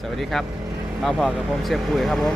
สวัสดีครับมาพอกับผมเสียปุ๋ยครับผม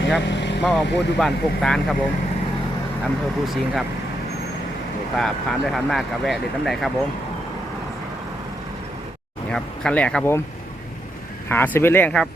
นี่ครับมาออกบูธอยู่บ้านโคกตาลครับผมอำเภอภูสิงห์ครับลูกค้าผ่านได้ผ่านมากกับแวะเด็ดน้ำแดงครับผมนี่ครับขั้นแรกครับผม หาสิบเวแรงครับ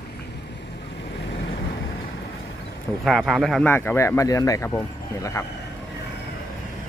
ลูกค้าผ่านได้ผ่านมากกับแวะมาเด็ดน้ำแดงครับผมนี่แหละครับ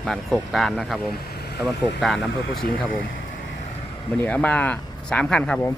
บ้านโคกตาลนะครับผมตำบลโคกตาลอำเภอภูสิงห์ครับผมวันนี้เอามาสามขั้นครับผม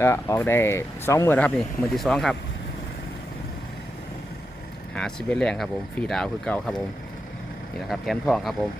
ก็ออกได้สองหมือแล้วครับนี่หมือที่สองครับ หาสิบเอ็ดแรงครับผมฟีดาวคือเก่าครับผมนี่นะครับแขนทองครับผม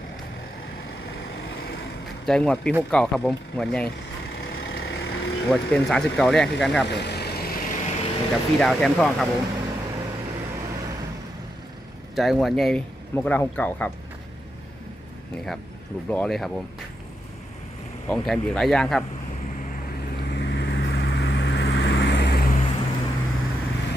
ใจงวดปีหกเก่าครับผมงวดใหญ่งวดจะเป็นสามสิบเก่าแรกคือกันครับนี่นี่กับฟีดาวแขนทองครับผม ใจงวดใหญ่มกราหกเก่าครับ นี่ครับหลุดล้อเลยครับผมของแถมอีกหลายอย่างครับ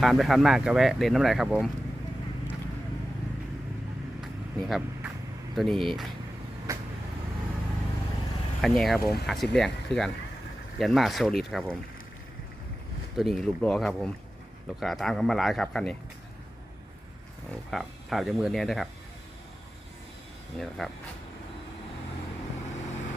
ผ่านไปทันมากก็แวะเด่นน้ำไหลครับผม นี่ครับ ตัวนี้พันใหญ่ครับผมหักสิบแรงคือกัน ยันมาโซลิดครับผม ตัวนี้รูปรอครับผมลูกค้าตามกันมาหลายครับคันนี้โอ้ภาพภาพจะมือเนี้ยนะครับนี่แหละครับ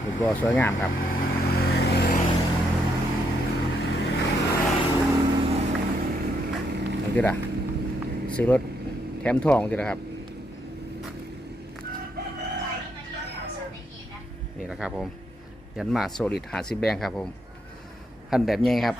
รูปรอสวยงามครับ นี่คือละซื้อรถแถมทองนี่แหละครับ นี่แหละครับผม ยันมาโซลิดหาซิแบงครับผมคันแบบนี้ครับ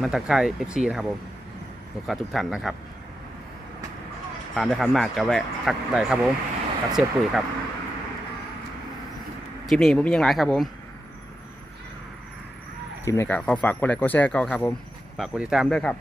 มันตะไคร่ FC นะครับผมลูกค้าทุกท่านนะครับผ่านได้ทันมากก็แวะทักได้ครับผมทักเสียปุ๋ยครับ คลิปนี้ผมมีอย่างไรครับผม คลิปนี้ก็ขอฝากกดไลค์กดแชร์ก็ครับผมฝากกดติดตามด้วยครับ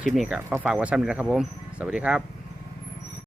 คลิปนี้ก็ขอฝากไว้ซ้ำนี้นะครับผม สวัสดีครับ